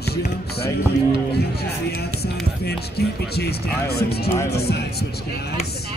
jumps. Thank you. Catches the outside of Finch. Can't be chased down. Island, 6 2 on the side switch, guys.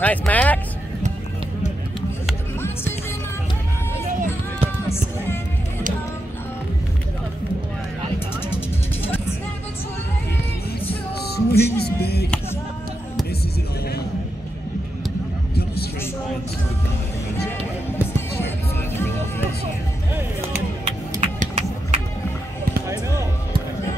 Nice, Max.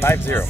Five zero.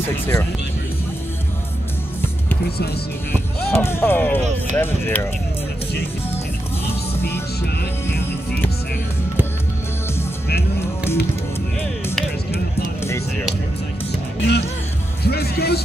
Six zero. Had Oh, seven zero. Eight zero. Chris goes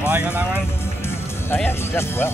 flying on that one. Oh yeah, jumped well.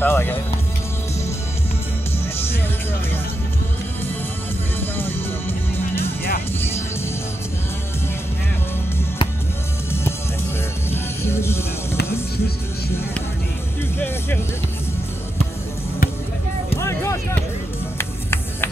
Like it. Yes, Nice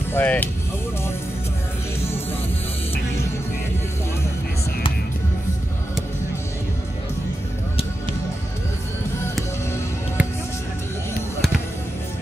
play.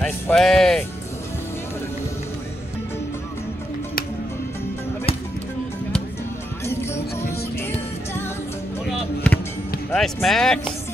Nice play. Nice, Max.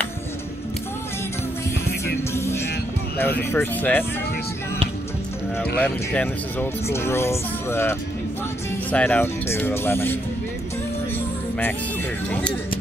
That was the first set. Uh, 11 to 10. This is old school rules. Uh, side out to 11. Max 13.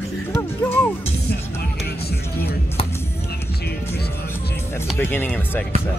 That's the beginning of the second set.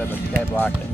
11, game like it.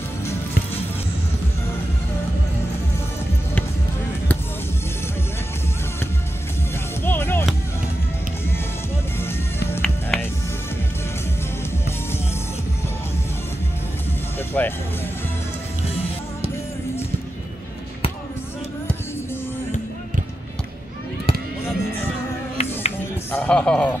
Oh.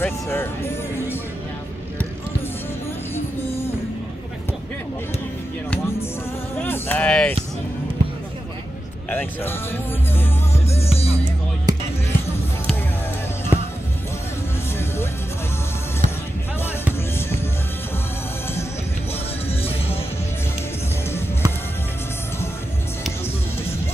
Great serve. Nice. I think so.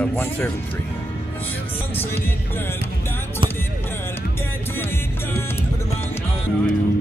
So one serve and three.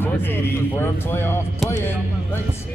Court 80 for a playoff play-in. Thanks.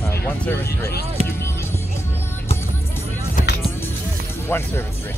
Uh, one serve and three. One serve and three.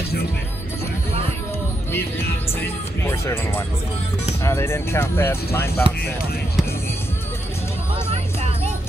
Not played Four serve and one. Uh, they didn't count that line bounce in.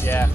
Yeah.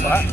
What?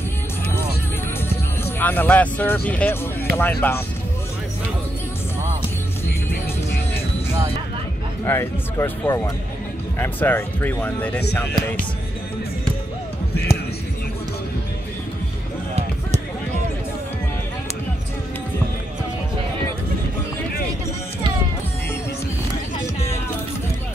On the last serve he hit, the line bounce. All right, scores 4-1. I'm sorry, 3-1. They didn't count that ace.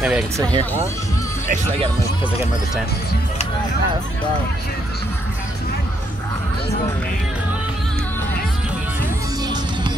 Maybe I can sit here. Actually, I gotta move because I gotta move the tent. Oh,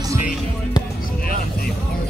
State. So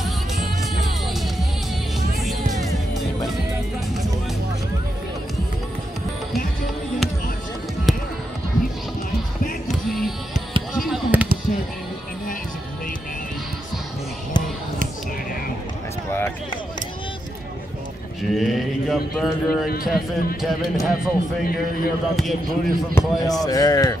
out. Nice block. Jacob Berger and Kevin Kevin Heffelfinger, you're about to get booted from Nice playoffs. serve.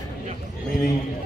Meaning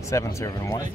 Seven serve and one.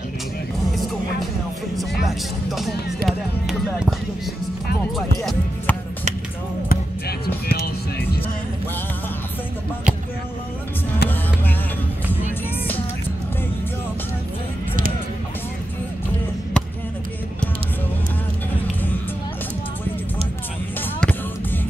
It's going down, fades of black. The homies that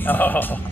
Oh,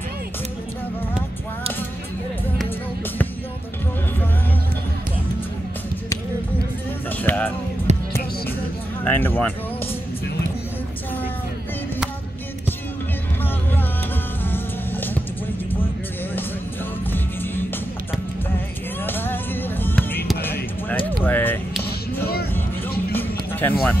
10 1.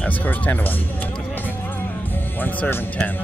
that scores 10 to 1. One serve and 10.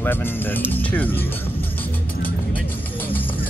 11 to 2.